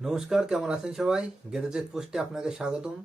নমস্কার, কেমন আছেন সবাই? গেদে পোস্টে আপনাকে স্বাগতম।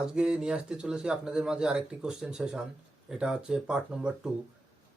আজকে নিয়ে আসতে চলেছি আপনাদের মাঝে আরেকটি কোশ্চেন সেশন এটা হচ্ছে পার্ট নম্বর টু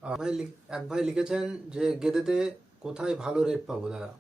ভাই এক ভাই লিখেছেন যে গেদেতে কোথায় ভালো রেট পাবো দাদা?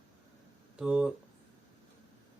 তো,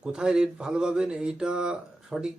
কোথায় রেট ভালো পাবেন এইটা সঠিক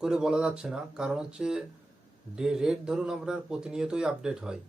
করে বলা যাচ্ছে না। কারণ হচ্ছে ডে রেট ধরুন আপনার প্রতিনিয়তই আপডেট হয়।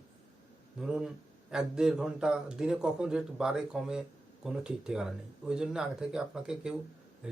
ধরুন এক দেড় ঘণ্টা, দিনে কখন রেট বাড়ে, কমে কোনো ঠিক ঠিকানা নেই। ওই জন্য আগে থেকে আপনাকে কেউ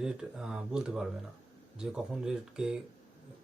রেট বলতে পারবে না যে কখন রেটকে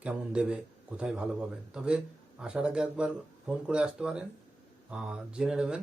কেমন দেবে, কোথায় ভালো পাবেন। তবে আসার আগে একবার ফোন করে আসতে পারেন জেনে নেবেন,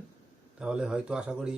তাহলে হয়তো আশা করি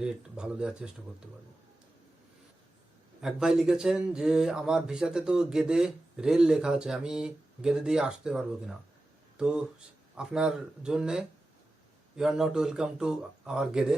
রেট ভালো দেওয়ার চেষ্টা করতে পারব। এক ভাই লিখেছেন যে, আমার ভিসাতে তো গেদে রেল লেখা আছে, আমি গেদে দিয়ে আসতে পারব কিনা? তো আপনার জন্যে you are not welcome to our Gede.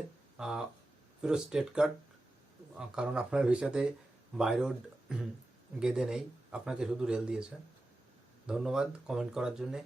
পুরো স্টেট কার্ড কারণ আপনার ভিসাতে বাই রোড গেদে নেই। আপনাকে শুধু রেল দিয়েছে। ধন্যবাদ কমেন্ট করার জন্যে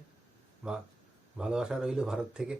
বা ভালোবাসা রইল ভারত থেকে।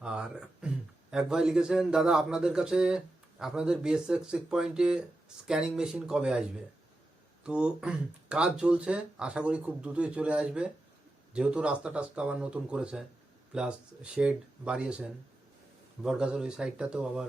আর এক ভাই লিখেছেন, দাদা, আপনাদের কাছে, আপনাদের বিএসএফ চেক পয়েন্টে স্ক্যানিং মেশিন কবে আসবে? তো কাজ চলছে, আশা করি খুব দ্রুতই চলে আসবে। যেহেতু রাস্তা টাস্তা আবার নতুন করেছে প্লাস শেড বাড়িয়েছেন। বটগাছের ওই সাইডটাতেও আবার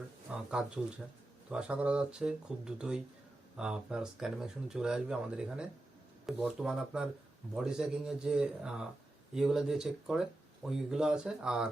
কাজ চলছে। তো আশা করা যাচ্ছে খুব দ্রুতই আপনার স্ক্যান মেশিন চলে আসবে আমাদের এখানে। বর্তমান আপনার বডি চেকিংয়ের যে ইয়েগুলো দিয়ে চেক করে, ওইগুলো আছে। আর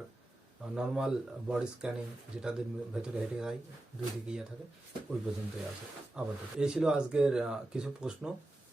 নর্মাল বডি স্ক্যানিং যেটাদের ভেতরে হেঁটে যায়, দুই দিকে ইয়ে থাকে, ওই পর্যন্তই আছে আপাতত। এই ছিল আজকের কিছু প্রশ্ন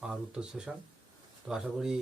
আর উত্তর সেশন তো আশা করি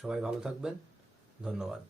সবাই ভালো থাকবেন। ধন্যবাদ।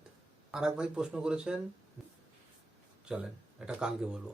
আর এক ভাই প্রশ্ন করেছেন চলেন এটা কালকে বলব।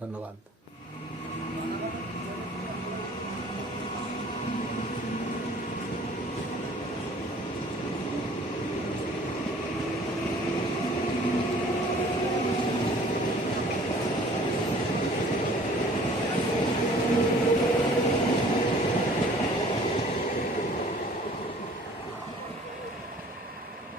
ধন্যবাদ।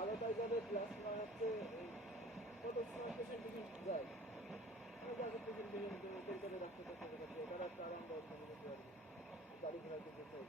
আলাদা যাবে ক্লাস না হচ্ছে কত সময় পেশেন্ট পেশেন্ট যায় তারা তারা আমরা গাড়ি ঘোড়া দিতে চাই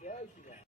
Yeah, she got